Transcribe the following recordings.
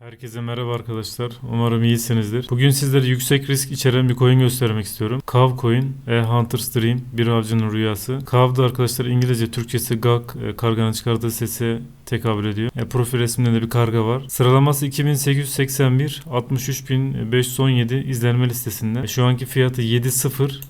Herkese merhaba arkadaşlar. Umarım iyisinizdir. Bugün sizlere yüksek risk içeren bir coin göstermek istiyorum. Kav coin, A Hunter's Dream, bir avcının rüyası. Kav da arkadaşlar İngilizce, Türkçesi gak, e, karganın çıkardığı sesi tekabül ediyor. E, profil resminde de bir karga var. Sıralaması 2881, 63517 izlenme listesinde. E, şu anki fiyatı 7.0.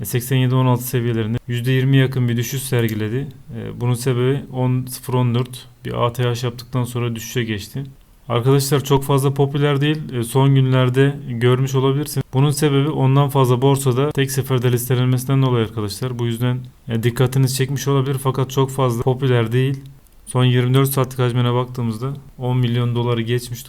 E, 87-16 seviyelerinde %20 yakın bir düşüş sergiledi. E, Bunun sebebi 10.014 bir ATH yaptıktan sonra düşüşe geçti. Arkadaşlar çok fazla popüler değil. E, Son günlerde görmüş olabilirsiniz. Bunun sebebi ondan fazla borsada tek seferde listelenmesinden dolayı arkadaşlar. Bu yüzden e, dikkatiniz çekmiş olabilir fakat çok fazla popüler değil. Son 24 saatlik hacmine baktığımızda 10 milyon doları geçmiş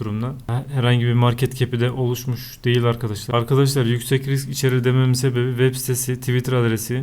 durumda. Herhangi bir market cap'i de oluşmuş değil arkadaşlar. Arkadaşlar yüksek risk içerir dememin sebebi web sitesi, Twitter adresi,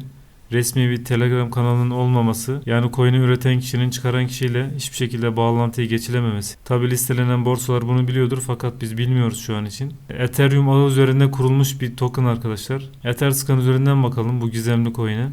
resmi bir Telegram kanalının olmaması, yani coin'i üreten kişinin çıkaran kişiyle hiçbir şekilde bağlantıyı geçilememesi. Tabi listelenen borsalar bunu biliyordur fakat biz bilmiyoruz şu an için. Ethereum ağı üzerinde kurulmuş bir token arkadaşlar. Etherscan üzerinden bakalım bu gizemli coin'e.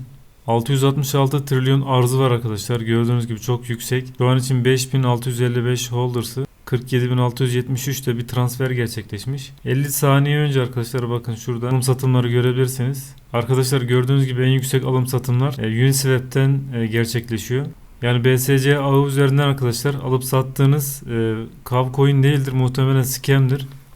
666 trilyon arzı var arkadaşlar. Gördüğünüz gibi çok yüksek. Şu an için 5655 holders'ı 47.673 de bir transfer gerçekleşmiş. 50 saniye önce arkadaşlar bakın şurada alım satımları görebilirsiniz. Arkadaşlar gördüğünüz gibi en yüksek alım satımlar e, Uniswap'ten e, gerçekleşiyor. Yani BSC ağı üzerinden arkadaşlar alıp sattığınız e, Kav coin değildir muhtemelen scam'dir.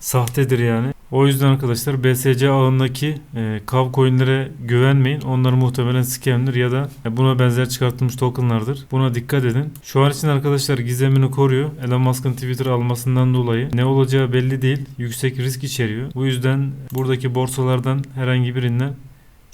Sahtedir yani. O yüzden arkadaşlar BSC ağındaki e, Kav coinlere güvenmeyin. Onlar muhtemelen scam'dir ya da e, buna benzer çıkartılmış tokenlardır. Buna dikkat edin. Şu an için arkadaşlar gizemini koruyor. Elon Musk'ın Twitter almasından dolayı ne olacağı belli değil. Yüksek risk içeriyor. Bu yüzden buradaki borsalardan herhangi birinden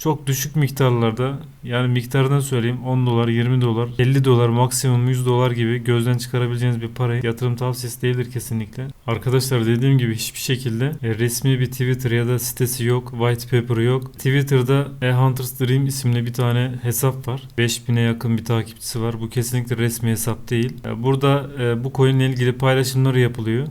çok düşük miktarlarda yani miktardan söyleyeyim 10 dolar, 20 dolar, 50 dolar, maksimum 100 dolar gibi gözden çıkarabileceğiniz bir parayı yatırım tavsiyesi değildir kesinlikle. Arkadaşlar dediğim gibi hiçbir şekilde e, resmi bir Twitter ya da sitesi yok, white paper yok. Twitter'da A Hunter's Dream isimli bir tane hesap var. 5000'e yakın bir takipçisi var. Bu kesinlikle resmi hesap değil. E, Burada e, bu coin ile ilgili paylaşımları yapılıyor.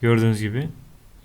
Gördüğünüz gibi.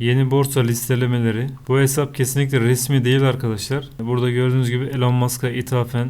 Yeni borsa listelemeleri. Bu hesap kesinlikle resmi değil arkadaşlar. Burada gördüğünüz gibi Elon Musk'a ithafen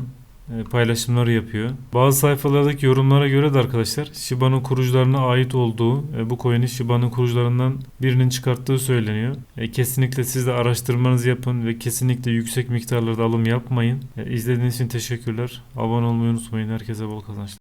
e, paylaşımları yapıyor. Bazı sayfalardaki yorumlara göre de arkadaşlar Shiba'nın kurucularına ait olduğu e, bu coin'i Shiba'nın kurucularından birinin çıkarttığı söyleniyor. E, Kesinlikle siz de araştırmanızı yapın ve kesinlikle yüksek miktarlarda alım yapmayın. İzlediğiniz için teşekkürler. Abone olmayı unutmayın. Herkese bol kazançlar.